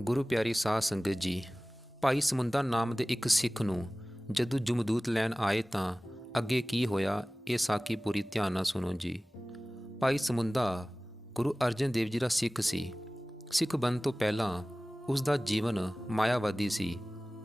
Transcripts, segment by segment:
ਗੁਰੂ ਪਿਆਰੀ ਸਾਧ ਸੰਗਤ ਜੀ, ਭਾਈ ਸਮੁੰਦਾ ਨਾਮ ਦੇ ਇੱਕ ਸਿੱਖ ਨੂੰ ਜਦੋਂ ਜਮਦੂਤ ਲੈਣ ਆਏ ਤਾਂ ਅੱਗੇ ਕੀ ਹੋਇਆ ਇਹ ਸਾਖੀ ਪੂਰੀ ਧਿਆਨ ਨਾਲ ਸੁਣੋ ਜੀ। ਭਾਈ ਸਮੁੰਦਾ ਗੁਰੂ ਅਰਜਨ ਦੇਵ ਜੀ ਦਾ ਸਿੱਖ ਸੀ। ਸਿੱਖ ਬਣਨ ਤੋਂ ਪਹਿਲਾਂ ਉਸ ਦਾ ਜੀਵਨ ਮਾਇਆਵਾਦੀ ਸੀ।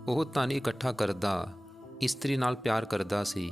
ਉਹ ਧਨ ਇਕੱਠਾ ਕਰਦਾ, ਇਸਤਰੀ ਨਾਲ ਪਿਆਰ ਕਰਦਾ ਸੀ।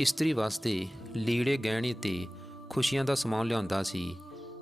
ਇਸਤਰੀ ਵਾਸਤੇ ਲੀੜੇ, ਗਹਿਣੇ ਤੇ ਖੁਸ਼ੀਆਂ ਦਾ ਸਮਾਨ ਲਿਆਉਂਦਾ ਸੀ।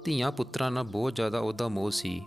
ਧੀਆਂ ਪੁੱਤਰਾਂ ਨਾਲ ਬਹੁਤ ਜ਼ਿਆਦਾ ਉਹਦਾ ਮੋਹ ਸੀ।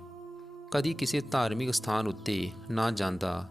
ਕਦੀ ਕਿਸੇ ਧਾਰਮਿਕ ਸਥਾਨ ਉੱਤੇ ਨਾ ਜਾਂਦਾ।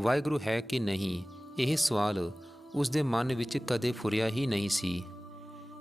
ਵਾਹਿਗੁਰੂ ਹੈ ਕਿ ਨਹੀਂ, ਇਹ ਸਵਾਲ ਉਸ ਦੇ ਮਨ ਵਿੱਚ ਕਦੇ ਫੁਰਿਆ ਹੀ ਨਹੀਂ ਸੀ।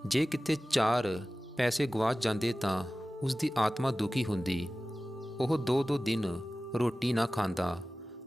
ਜੇ ਕਿਤੇ ਚਾਰ ਪੈਸੇ ਗਵਾਚ ਜਾਂਦੇ ਤਾਂ ਉਸ ਦੀ ਆਤਮਾ ਦੁਖੀ ਹੁੰਦੀ। ਉਹ ਦੋ ਦੋ ਦਿਨ ਰੋਟੀ ਨਾ ਖਾਂਦਾ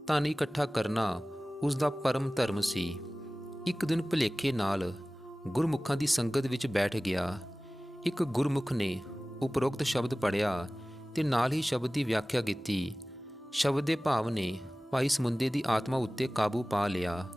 ਧਨ ਇਕੱਠਾ ਕਰਨਾ ਉਸ ਦਾ ਪਰਮ ਧਰਮ ਸੀ। ਇੱਕ ਦਿਨ ਭੁਲੇਖੇ ਨਾਲ ਗੁਰਮੁਖਾਂ ਦੀ ਸੰਗਤ ਵਿੱਚ ਬੈਠ ਗਿਆ। ਇੱਕ ਗੁਰਮੁਖ ਨੇ ਉਪਰੋਕਤ ਸ਼ਬਦ ਪੜਿਆ ਤੇ ਨਾਲ ਹੀ ਸ਼ਬਦ ਦੀ ਵਿਆਖਿਆ ਕੀਤੀ। ਸ਼ਬਦ ਦੇ ਭਾਵ ਨੇ ਭਾਈ ਸਮੁੰਦੇ ਦੀ ਆਤਮਾ ਉੱਤੇ ਕਾਬੂ ਪਾ ਲਿਆ।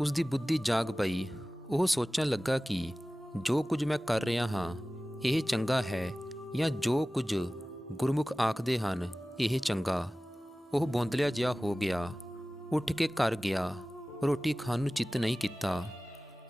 ਉਸ ਦੀ ਬੁੱਧੀ ਜਾਗ ਪਈ। ਉਹ ਸੋਚਣ ਲੱਗਾ ਕਿ ਜੋ ਕੁਝ ਮੈਂ ਕਰ ਰਿਹਾ ਹਾਂ, ਇਹ ਚੰਗਾ ਹੈ ਜਾਂ ਜੋ ਕੁਝ ਗੁਰਮੁਖ ਆਖਦੇ ਹਨ, ਇਹ ਚੰਗਾ। ਉਹ ਬੋਂਦਲਿਆ ਜਿਹਾ ਹੋ ਗਿਆ। ਉੱਠ ਕੇ ਘਰ ਗਿਆ। ਰੋਟੀ ਖਾਣ ਨੂੰ ਚਿੱਤ ਨਹੀਂ ਕੀਤਾ।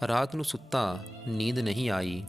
ਰਾਤ ਨੂੰ ਸੁੱਤਾ, ਨੀਂਦ ਨਹੀਂ ਆਈ।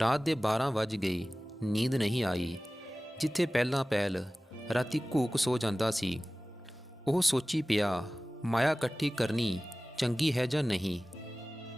ਰਾਤ ਦੇ 12 ਵੱਜ ਗਏ, ਨੀਂਦ ਨਹੀਂ ਆਈ। ਜਿੱਥੇ ਪਹਿਲਾਂ ਪਹਿਲ ਰਾਤੀ ਘੂਕ ਸੋ ਜਾਂਦਾ ਸੀ, ਉਹ ਸੋਚੀ ਪਿਆ, ਮਾਇਆ ਇਕੱਠੀ ਕਰਨੀ ਚੰਗੀ ਹੈ ਜਾਂ ਨਹੀਂ?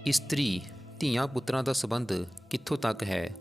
ਇਸਤਰੀ ਧੀਆਂ ਪੁੱਤਰਾਂ ਦਾ ਸਬੰਧ ਕਿੱਥੋਂ ਤੱਕ ਹੈ?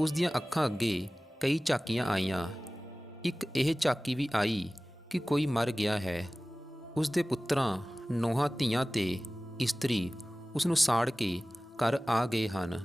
ਉਸ ਦੀਆਂ ਅੱਖਾਂ ਅੱਗੇ ਕਈ ਝਾਕੀਆਂ ਆਈਆਂ। ਇੱਕ ਇਹ ਝਾਕੀ ਵੀ ਆਈ ਕਿ ਕੋਈ ਮਰ ਗਿਆ ਹੈ। ਉਸ ਦੇ ਪੁੱਤਰਾਂ ਨੋਹਾਂ ਧੀਆਂ ਤੇ ਇਸਤਰੀ ਉਸ ਨੂੰ ਸਾੜ ਕੇ ਘਰ ਆ ਗਏ ਹਨ।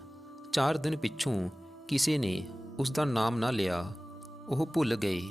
ਚਾਰ ਦਿਨ ਪਿੱਛੋਂ ਕਿਸੇ ਨੇ ਉਸ ਦਾ ਨਾਮ ਨਾ ਲਿਆ। ਉਹ ਭੁੱਲ ਗਏ।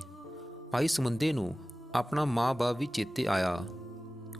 ਭਾਈ ਸਮੁੰਦੇ ਨੂੰ ਆਪਣਾ ਮਾਂ-ਬਾਪ ਵੀ ਚੇਤੇ ਆਇਆ।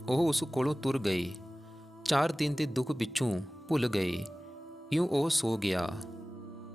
ਉਹ ਉਸ ਕੋਲੋਂ ਤੁਰ ਗਏ। ਚਾਰ ਦਿਨ ਦੇ ਦੁੱਖ ਪਿੱਛੋਂ ਭੁੱਲ ਗਏ। ਕਿਉਂ ਉਹ ਸੋ ਗਿਆ।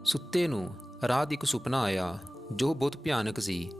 ਸੁੱਤੇ ਨੂੰ ਰਾਤ ਇੱਕ ਸੁਪਨਾ ਆਇਆ, ਜੋ ਬਹੁਤ ਭਿਆਨਕ ਸੀ।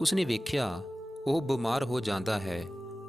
ਉਸਨੇ ਵੇਖਿਆ, ਉਹ ਬਿਮਾਰ ਹੋ ਜਾਂਦਾ ਹੈ।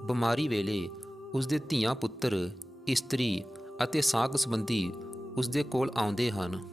ਬਿਮਾਰੀ ਵੇਲੇ ਉਸ ਦੇ ਧੀਆਂ ਪੁੱਤਰ, ਇਸਤਰੀ ਅਤੇ ਸਾਕ ਸੰਬੰਧੀ ਉਸ ਦੇ ਕੋਲ ਆਉਂਦੇ ਹਨ।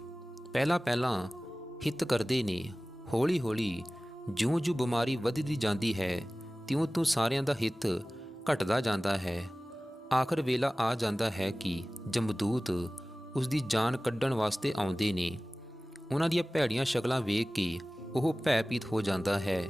ਪਹਿਲਾਂ ਪਹਿਲਾਂ ਹਿੱਤ ਕਰਦੇ ਨੇ। ਹੌਲੀ ਹੌਲੀ ਜਿਉਂ-ਜਿਉਂ ਬਿਮਾਰੀ ਵੱਧਦੀ ਜਾਂਦੀ ਹੈ, ਤਿਉਂ-ਤਿਉਂ ਸਾਰਿਆਂ ਦਾ ਹਿੱਤ ਘਟਦਾ ਜਾਂਦਾ ਹੈ। ਆਖਰ ਵੇਲਾ ਆ ਜਾਂਦਾ ਹੈ ਕਿ ਜਮਦੂਤ ਉਸ ਦੀ ਜਾਨ ਕੱਢਣ ਵਾਸਤੇ ਆਉਂਦੇ ਨੇ। ਉਹਨਾਂ ਦੀਆਂ ਭੈੜੀਆਂ ਸ਼ਕਲਾਂ ਵੇਖ ਕੇ ਉਹ ਭੈਭੀਤ ਹੋ ਜਾਂਦਾ ਹੈ।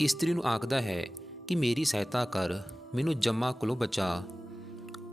ਇਸਤਰੀ ਨੂੰ ਆਖਦਾ ਹੈ ਕਿ ਮੇਰੀ ਸਹਾਇਤਾ ਕਰ, ਮੈਨੂੰ ਜੰਮਾ ਕੋਲੋਂ ਬਚਾ।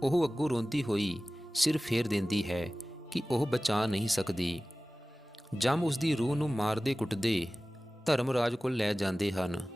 ਉਹ ਅੱਗੋਂ ਰੋਂਦੀ ਹੋਈ ਸਿਰ ਫੇਰ ਦਿੰਦੀ ਹੈ ਕਿ ਉਹ ਬਚਾ ਨਹੀਂ ਸਕਦੀ। ਜਮ ਉਸ ਦੀ ਰੂਹ ਨੂੰ ਮਾਰਦੇ ਕੁੱਟਦੇ ਧਰਮਰਾਜ ਕੋਲ ਲੈ ਜਾਂਦੇ ਹਨ।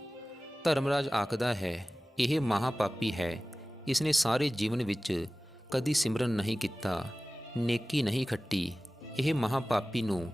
ਧਰਮਰਾਜ ਆਖਦਾ ਹੈ, ਇਹ ਮਹਾਪਾਪੀ ਹੈ। ਇਸਨੇ ਸਾਰੇ ਜੀਵਨ ਵਿੱਚ ਕਦੀ ਸਿਮਰਨ ਨਹੀਂ ਕੀਤਾ, ਨੇਕੀ ਨਹੀਂ ਖੱਟੀ। ਇਹ ਮਹਾਪਾਪੀ ਨੂੰ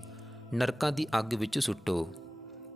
ਨਰਕਾਂ ਦੀ ਅੱਗ ਵਿੱਚ ਸੁੱਟੋ,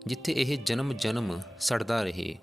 ਜਿੱਥੇ ਇਹ ਜਨਮ ਜਨਮ ਸੜਦਾ ਰਹੇ।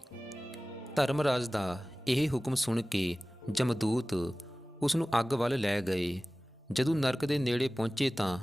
ਧਰਮਰਾਜ ਦਾ ਇਹ ਹੁਕਮ ਸੁਣ ਕੇ ਜਮਦੂਤ ਉਸ ਨੂੰ ਅੱਗ ਵੱਲ ਲੈ ਗਏ। ਜਦੋਂ ਨਰਕ ਦੇ ਨੇੜੇ ਪਹੁੰਚੇ ਤਾਂ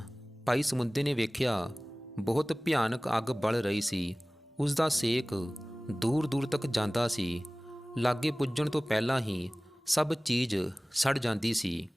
ਭਾਈ ਸਮੁੰਦੇ ਨੇ ਵੇਖਿਆ, ਬਹੁਤ ਭਿਆਨਕ ਅੱਗ ਬਲ ਰਹੀ ਸੀ। ਉਸ ਦਾ ਸੇਕ ਦੂਰ ਦੂਰ ਤੱਕ ਜਾਂਦਾ ਸੀ। ਲਾਗੇ ਪੁੱਜਣ ਤੋਂ ਪਹਿਲਾਂ ਹੀ ਸਭ ਚੀਜ਼ ਸੜ ਜਾਂਦੀ ਸੀ।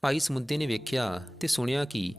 ਭਾਈ ਸਮੁੰਦੇ ਨੇ ਵੇਖਿਆ ਤੇ ਸੁਣਿਆ ਕਿ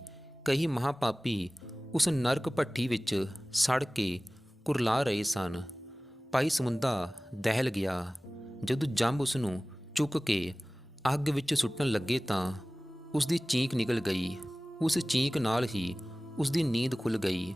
ਕਈ ਮਹਾਪਾਪੀ ਉਸ ਨਰਕ ਭੱਠੀ ਵਿੱਚ ਸੜ ਕੇ ਕੁਰਲਾ ਰਹੇ ਸਨ। ਭਾਈ ਸਮੁੰਦਾ ਦਹਿਲ ਗਿਆ। ਜਦੋਂ ਜੰਮ ਉਸ ਨੂੰ ਚੁੱਕ ਕੇ ਅੱਗ ਵਿੱਚ ਸੁੱਟਣ ਲੱਗੇ ਤਾਂ ਉਸ ਦੀ ਚੀਕ ਨਿਕਲ ਗਈ। ਉਸ ਚੀਕ ਨਾਲ ਹੀ ਉਸ ਦੀ ਨੀਂਦ ਖੁੱਲ ਗਈ।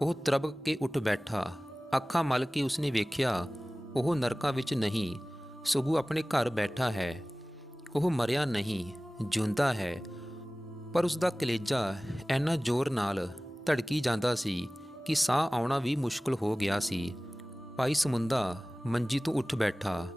ਉਹ ਤਰਬਕ ਕੇ ਉੱਠ ਬੈਠਾ। ਅੱਖਾਂ ਮਲ ਕੇ ਉਸਨੇ ਵੇਖਿਆ, ਉਹ ਨਰਕਾਂ ਵਿੱਚ ਨਹੀਂ, ਸਗੋਂ ਆਪਣੇ ਘਰ ਬੈਠਾ ਹੈ। ਉਹ ਮਰਿਆ ਨਹੀਂ, ਜਿਉਂਦਾ ਹੈ। ਪਰ ਉਸ ਦਾ ਕਲੇਜਾ ਇੰਨਾ ਜ਼ੋਰ ਨਾਲ ਧੜਕੀ ਜਾਂਦਾ ਸੀ ਕਿ ਸਾਹ ਆਉਣਾ ਵੀ ਮੁਸ਼ਕਲ ਹੋ ਗਿਆ ਸੀ। ਭਾਈ ਸਮੁੰਦਾ ਮੰਜੀ ਤੋਂ ਉੱਠ ਬੈਠਾ।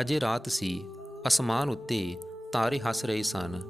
ਅਜੇ ਰਾਤ ਸੀ। ਅਸਮਾਨ ਉੱਤੇ ਤਾਰੇ ਹੱਸ ਰਹੇ ਸਨ।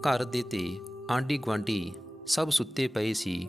ਘਰ ਦੇ ਤੇ ਆਂਢੀ ਗਵਾਂਡੀ ਸਭ ਸੁੱਤੇ ਪਏ ਸੀ।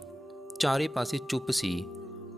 ਚਾਰੇ ਪਾਸੇ ਚੁੱਪ ਸੀ।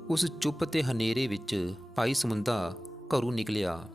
ਉਸ ਚੁੱਪ ਤੇ ਹਨੇਰੇ ਵਿੱਚ ਭਾਈ ਸਮੁੰਦਾ ਘਰੋਂ ਨਿਕਲਿਆ,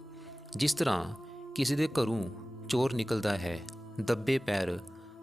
ਜਿਸ ਤਰ੍ਹਾਂ ਕਿਸੇ ਦੇ ਘਰੋਂ ਚੋਰ ਨਿਕਲਦਾ ਹੈ। ਦੱਬੇ ਪੈਰ,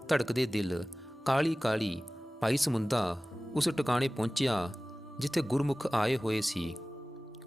ਧੜਕਦੇ ਦਿਲ ਕਾਲੀ ਕਾਲੀ ਭਾਈ ਸਮੁੰਦਾ ਉਸ ਟਿਕਾਣੇ ਪਹੁੰਚਿਆ, ਜਿੱਥੇ ਗੁਰਮੁਖ ਆਏ ਹੋਏ ਸੀ।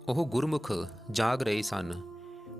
ਉਹ ਗੁਰਮੁਖ ਜਾਗ ਰਹੇ ਸਨ।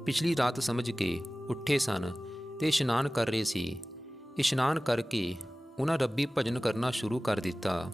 ਪਿਛਲੀ ਰਾਤ ਸਮਝ ਕੇ ਉੱਠੇ ਸਨ ਤੇ ਇਸ਼ਨਾਨ ਕਰ ਰਹੇ ਸੀ। ਇਸ਼ਨਾਨ ਕਰਕੇ ਉਹਨਾਂ ਰੱਬੀ ਭਜਨ ਕਰਨਾ ਸ਼ੁਰੂ ਕਰ ਦਿੱਤਾ।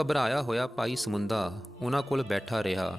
ਘਬਰਾਇਆ ਹੋਇਆ ਭਾਈ ਸਮੁੰਦਾ ਉਹਨਾਂ ਕੋਲ ਬੈਠਾ ਰਿਹਾ।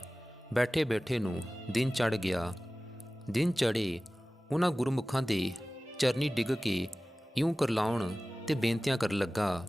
ਬੈਠੇ ਬੈਠੇ ਨੂੰ ਦਿਨ ਚੜ ਗਿਆ। ਦਿਨ ਚੜੇ ਉਹਨਾਂ ਗੁਰਮੁਖਾਂ ਦੇ ਚਰਨੀ ਡਿੱਗ ਕੇ ਇਉਂ ਕਰਲਾਉਣ ਤੇ ਬੇਨਤੀਆਂ ਕਰਨ ਲੱਗਾ,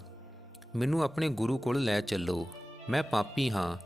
ਮੈਨੂੰ ਆਪਣੇ ਗੁਰੂ ਕੋਲ ਲੈ ਚੱਲੋ। ਮੈਂ ਪਾਪੀ ਹਾਂ।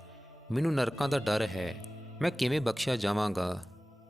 ਮੈਨੂੰ ਨਰਕਾਂ ਦਾ ਡਰ ਹੈ। ਮੈਂ ਕਿਵੇਂ ਬਖਸ਼ਿਆ ਜਾਵਾਂਗਾ?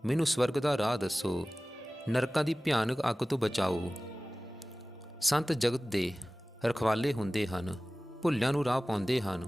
ਮੈਨੂੰ ਸਵਰਗ ਦਾ ਰਾਹ ਦੱਸੋ। ਨਰਕਾਂ ਦੀ ਭਿਆਨਕ ਅੱਗ ਤੋਂ ਬਚਾਓ। ਸੰਤ ਜਗਤ ਦੇ ਰਖਵਾਲੇ ਹੁੰਦੇ ਹਨ, ਭੁੱਲਿਆਂ ਨੂੰ ਰਾਹ ਪਾਉਂਦੇ ਹਨ।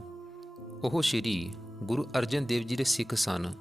ਉਹ ਸ਼੍ਰੀ ਗੁਰੂ ਅਰਜਨ ਦੇਵ ਜੀ ਦੇ ਸਿੱਖ ਸਨ।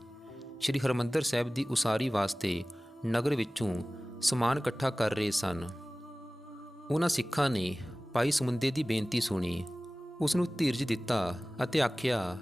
ਸ਼੍ਰੀ ਹਰਮੰਦਰ ਸਾਹਿਬ ਦੀ ਉਸਾਰੀ ਵਾਸਤੇ ਨਗਰ ਵਿੱਚੋਂ ਸਮਾਨ ਇਕੱਠਾ ਕਰ ਰਹੇ ਸਨ। ਉਹਨਾਂ ਸਿੱਖਾਂ ਨੇ ਭਾਈ ਸਮੁੰਦੇ ਦੀ ਬੇਨਤੀ ਸੁਣੀ। ਉਸ ਨੂੰ ਧੀਰਜ ਦਿੱਤਾ ਅਤੇ ਆਖਿਆ,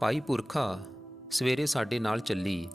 ਭਾਈ ਪੁਰਖਾ, ਸਵੇਰੇ ਸਾਡੇ ਨਾਲ ਚੱਲੀ।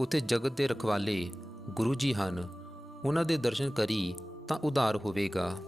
ਉਥੇ ਜਗਤ ਦੇ ਰਖਵਾਲੇ ਗੁਰੂ ਜੀ ਹਨ। ਉਹਨਾਂ ਦੇ ਦਰਸ਼ਨ ਕਰੀ ਤਾਂ ਉਧਾਰ ਹੋਵੇਗਾ।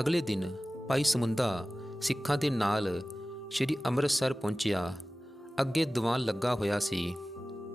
ਅਗਲੇ ਦਿਨ ਭਾਈ ਸਮੁੰਦਾ ਸਿੱਖਾਂ ਦੇ ਨਾਲ ਸ੍ਰੀ ਅੰਮ੍ਰਿਤਸਰ ਪਹੁੰਚਿਆ। ਅੱਗੇ ਦੀਵਾਨ ਲੱਗਾ ਹੋਇਆ ਸੀ।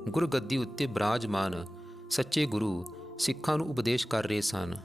ਗੁਰਗੱਦੀ ਉੱਤੇ ਬਿਰਾਜਮਾਨ ਸੱਚੇ ਗੁਰੂ ਸਿੱਖਾਂ ਨੂੰ ਉਪਦੇਸ਼ ਕਰ ਰਹੇ ਸਨ।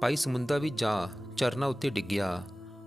ਭਾਈ ਸਮੁੰਦਾ ਵੀ ਜਾ, ਚਰਨਾਂ ਉੱਤੇ ਡਿੱਗਿਆ।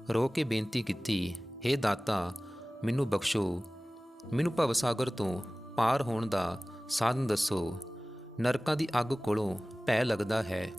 ਰੋ ਕੇ ਬੇਨਤੀ ਕੀਤੀ हे ਦਾਤਾ, ਮੈਨੂੰ ਬਖਸ਼ੋ। ਮੈਨੂੰ ਭਵ ਸਾਗਰ ਤੋਂ ਪਾਰ ਹੋਣ ਦਾ ਸਾਧਨ ਦੱਸੋ। ਨਰਕਾਂ ਦੀ ਅੱਗ ਕੋਲੋਂ ਭੈ ਲੱਗਦਾ ਹੈ।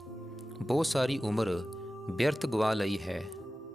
ਬਹੁਤ ਸਾਰੀ ਉਮਰ ਵਿਅਰਥ ਗਵਾ ਲਈ ਹੈ।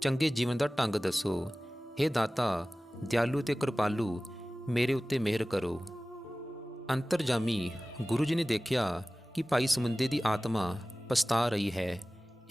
ਚੰਗੇ ਜੀਵਨ ਦਾ ਢੰਗ ਦੱਸੋ। हे ਦਾਤਾ, ਦਿਆਲੂ ਤੇ ਕਿਰਪਾਲੂ, ਮੇਰੇ ਉੱਤੇ ਮਿਹਰ ਕਰੋ। ਅੰਤਰਜਾਮੀ, ਗੁਰੂ ਜੀ ਨੇ ਦੇਖਿਆ ਕਿ ਭਾਈ ਸਮੁੰਦੇ ਦੀ ਆਤਮਾ ਪਛਤਾ ਰਹੀ ਹੈ।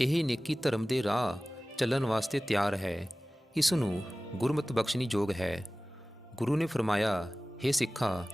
ਇਹ ਨੇਕੀ ਧਰਮ ਦੇ ਰਾਹ ਚੱਲਣ ਵਾਸਤੇ ਤਿਆਰ ਹੈ। ਇਸ ਨੂੰ ਗੁਰਮਤਿ ਬਖਸ਼ਣੀ ਯੋਗ ਹੈ। ਗੁਰੂ ਨੇ ਫਰਮਾਇਆ हे ਸਿੱਖਾ,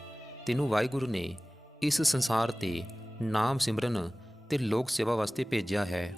ਤੈਨੂੰ ਵਾਹਿਗੁਰੂ ਨੇ ਇਸ ਸੰਸਾਰ ਤੇ ਨਾਮ ਸਿਮਰਨ ਤੇ ਲੋਕ ਸੇਵਾ ਵਾਸਤੇ ਭੇਜਿਆ ਹੈ।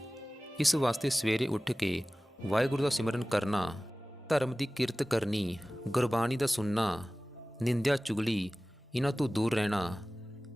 ਇਸ ਵਾਸਤੇ ਸਵੇਰੇ ਉੱਠ ਕੇ ਵਾਹਿਗੁਰੂ ਦਾ ਸਿਮਰਨ ਕਰਨਾ, ਧਰਮ ਦੀ ਕਿਰਤ ਕਰਨੀ, ਗੁਰਬਾਣੀ ਦਾ ਸੁਣਨਾ, ਨਿੰਦਿਆ ਚੁਗਲੀ, ਇਹਨਾਂ ਤੋਂ ਦੂਰ ਰਹਿਣਾ,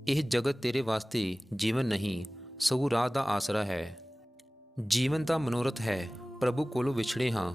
ਇਹ ਜਗਤ ਤੇਰੇ ਵਾਸਤੇ ਜੀਵਨ ਨਹੀਂ, ਸਗੋਂ ਰਾਹ ਦਾ ਆਸਰਾ ਹੈ। ਜੀਵਨ ਦਾ ਮਨੋਰਥ ਹੈ, ਪ੍ਰਭੂ ਕੋਲੋਂ ਵਿਛੜੇ ਹਾਂ,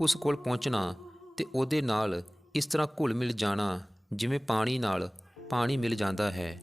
ਉਸ ਕੋਲ ਪਹੁੰਚਣਾ ਤੇ ਉਹਦੇ ਨਾਲ ਇਸ ਤਰ੍ਹਾਂ ਘੁਲ ਮਿਲ ਜਾਣਾ, ਜਿਵੇਂ ਪਾਣੀ ਨਾਲ ਪਾਣੀ ਮਿਲ ਜਾਂਦਾ ਹੈ,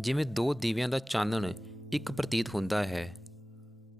ਜਿਵੇਂ ਦੋ ਦੀਵਿਆਂ ਦਾ ਚਾਨਣ ਇੱਕ ਪ੍ਰਤੀਤ ਹੁੰਦਾ ਹੈ।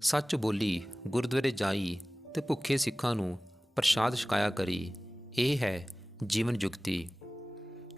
ਸੱਚ ਬੋਲੀ, ਗੁਰਦੁਆਰੇ ਜਾਈ ਤੇ ਭੁੱਖੇ ਸਿੱਖਾਂ ਨੂੰ ਪ੍ਰਸ਼ਾਦ ਛਕਾਇਆ ਕਰੀ, ਇਹ ਹੈ ਜੀਵਨ ਜੁਗਤੀ।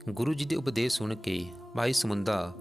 ਗੁਰੂ ਜੀ ਦੇ ਉਪਦੇਸ਼ ਸੁਣ ਕੇ ਭਾਈ ਸਮੁੰਦਾ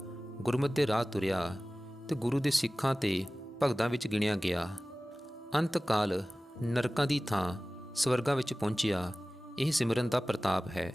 ਗੁਰਮਤਿ ਦੇ ਰਾਹ ਤੁਰਿਆ ਤੇ ਗੁਰੂ ਦੇ ਸਿੱਖਾਂ ਤੇ ਭਗਤਾਂ ਵਿੱਚ ਗਿਣਿਆ ਗਿਆ। ਅੰਤ ਕਾਲ ਨਰਕਾਂ ਦੀ ਥਾਂ ਸਵਰਗਾਂ ਵਿੱਚ ਪਹੁੰਚਿਆ, ਇਹ ਸਿਮਰਨ ਦਾ ਪ੍ਰਤਾਪ ਹੈ।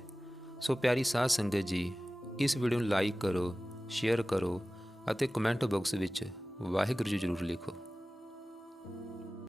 ਸੋ ਪਿਆਰੀ ਸਾਧ ਸੰਗਤ ਜੀ, ਇਸ ਵੀਡੀਓ ਨੂੰ ਲਾਈਕ ਕਰੋ ਸ਼ੇਅਰ ਕਰੋ ਅਤੇ ਕਮੈਂਟ ਬਾਕਸ ਵਿੱਚ ਵਾਹਿਗੁਰੂ ਜੀ ਜ਼ਰੂਰ ਲਿਖੋ।